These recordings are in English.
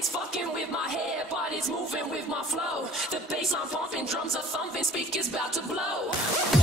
It's fucking with my head, but it's moving with my flow. The bass I'm pumping, drums are thumping, speakers about to blow.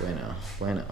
Bueno, bueno.